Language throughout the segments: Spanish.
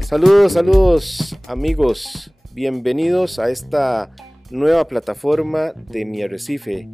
Saludos, saludos amigos, bienvenidos a esta nueva plataforma de mi arrecife.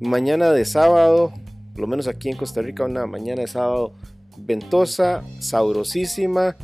Mañana de sábado, por lo menos aquí en Costa Rica, una mañana de sábado ventosa, sabrosísima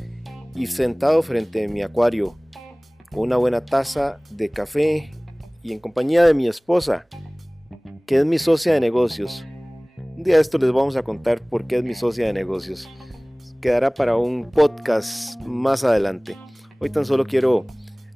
y sentado frente a mi acuario con una buena taza de café y en compañía de mi esposa, que es mi socia de negocios. Un día de esto les vamos a contar por qué es mi socia de negocios. Quedará para un podcast más adelante. Hoy tan solo quiero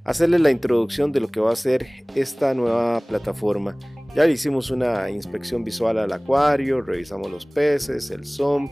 hacerles la introducción de lo que va a ser esta nueva plataforma. Ya le hicimos una inspección visual al acuario, revisamos los peces, el SOM,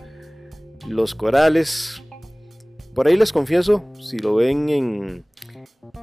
los corales. Por ahí les confieso, si lo ven en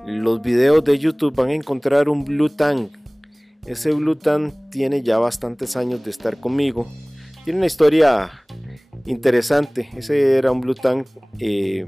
los videos de YouTube van a encontrar un Blue Tank. Ese Blue Tank tiene ya bastantes años de estar conmigo. Tiene una historia interesante. Ese era un Blue Tank eh,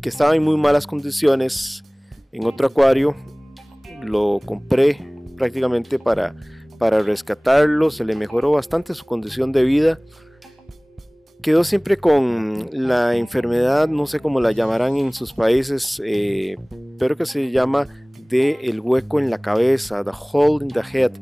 que estaba en muy malas condiciones en otro acuario. Lo compré prácticamente para, para rescatarlo. Se le mejoró bastante su condición de vida quedó siempre con la enfermedad, no sé cómo la llamarán en sus países, eh, pero que se llama de el hueco en la cabeza, the hole in the head.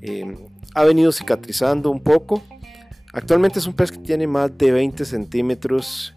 Eh, ha venido cicatrizando un poco. Actualmente es un pez que tiene más de 20 centímetros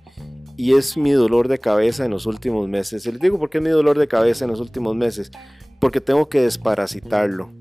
y es mi dolor de cabeza en los últimos meses. Les digo por qué es mi dolor de cabeza en los últimos meses. Porque tengo que desparasitarlo.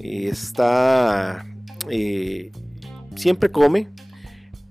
Está... Eh, siempre come,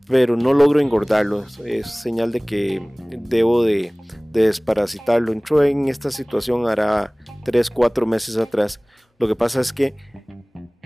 pero no logro engordarlo. Es señal de que debo de, desparasitarlo. Entró en esta situación hará 3, 4 meses atrás. Lo que pasa es que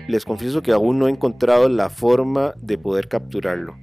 les confieso que aún no he encontrado la forma de poder capturarlo.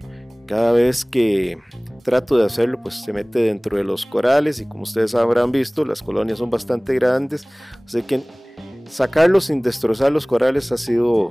Cada vez que trato de hacerlo, pues se mete dentro de los corales y como ustedes habrán visto, las colonias son bastante grandes. Así que sacarlo sin destrozar los corales ha sido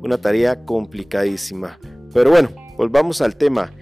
una tarea complicadísima. Pero bueno, volvamos al tema.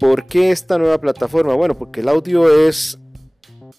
¿Por qué esta nueva plataforma? Bueno, porque el audio es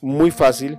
muy fácil,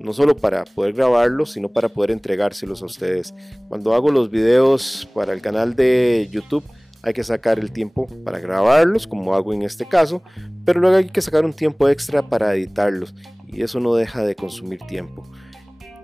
no solo para poder grabarlo, sino para poder entregárselos a ustedes. Cuando hago los videos para el canal de YouTube, hay que sacar el tiempo para grabarlos, como hago en este caso, pero luego hay que sacar un tiempo extra para editarlos y eso no deja de consumir tiempo.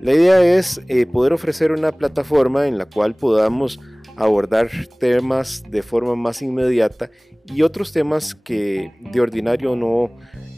La idea es eh, poder ofrecer una plataforma en la cual podamos abordar temas de forma más inmediata y otros temas que de ordinario no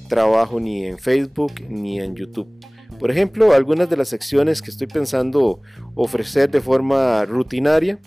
trabajo ni en Facebook ni en YouTube. Por ejemplo, algunas de las secciones que estoy pensando ofrecer de forma rutinaria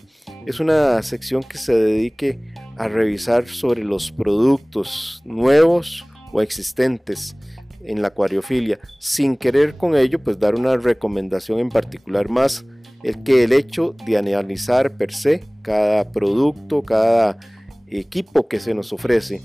es una sección que se dedique a revisar sobre los productos nuevos o existentes en la acuariofilia, sin querer con ello pues dar una recomendación en particular más el que el hecho de analizar per se cada producto, cada equipo que se nos ofrece.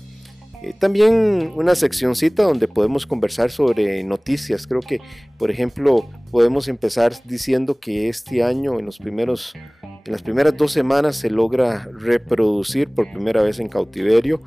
Eh, también una seccioncita donde podemos conversar sobre noticias. Creo que, por ejemplo, podemos empezar diciendo que este año, en, los primeros, en las primeras dos semanas, se logra reproducir por primera vez en cautiverio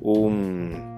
un,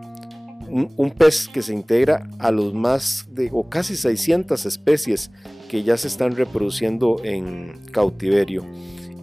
un, pez que se integra a los más de o casi 600 especies que ya se están reproduciendo en cautiverio.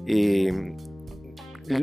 Eh,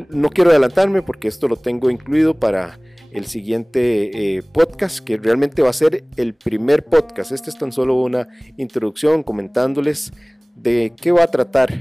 no quiero adelantarme porque esto lo tengo incluido para el siguiente eh, podcast, que realmente va a ser el primer podcast. Este es tan solo una introducción comentándoles de qué va a tratar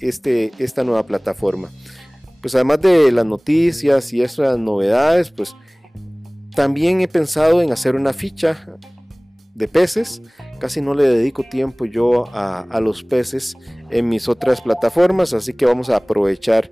este, esta nueva plataforma. Pues además de las noticias y esas novedades, pues también he pensado en hacer una ficha de peces. Casi no le dedico tiempo yo a, los peces en mis otras plataformas, así que vamos a aprovechar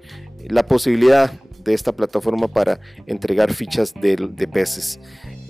la posibilidad de esta plataforma para entregar fichas de, peces.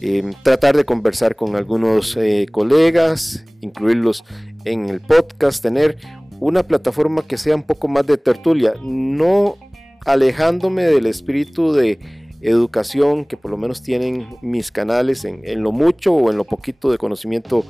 Em, tratar de conversar con algunos eh, colegas, incluirlos en el podcast, tener una plataforma que sea un poco más de tertulia, no alejándome del espíritu de educación que por lo menos tienen mis canales en, lo mucho o en lo poquito de conocimiento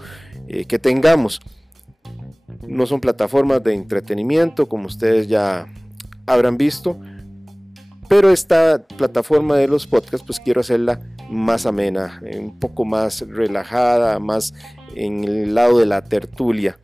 eh, que tengamos. No son plataformas de entretenimiento como ustedes ya habrán visto, pero esta plataforma de los podcasts pues quiero hacerla más amena, eh, un poco más relajada, más en el lado de la tertulia.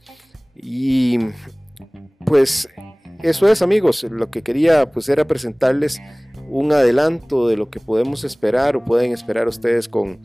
Y pues eso es amigos, lo que quería pues era presentarles un adelanto de lo que podemos esperar o pueden esperar ustedes con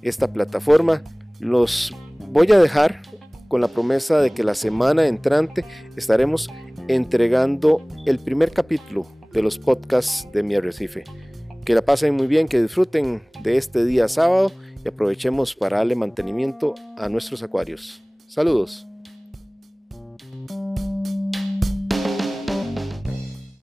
esta plataforma. Los voy a dejar con la promesa de que la semana entrante estaremos entregando el primer capítulo de los podcasts de mi arrecife. Que la pasen muy bien, que disfruten de este día sábado y aprovechemos para darle mantenimiento a nuestros acuarios. Saludos.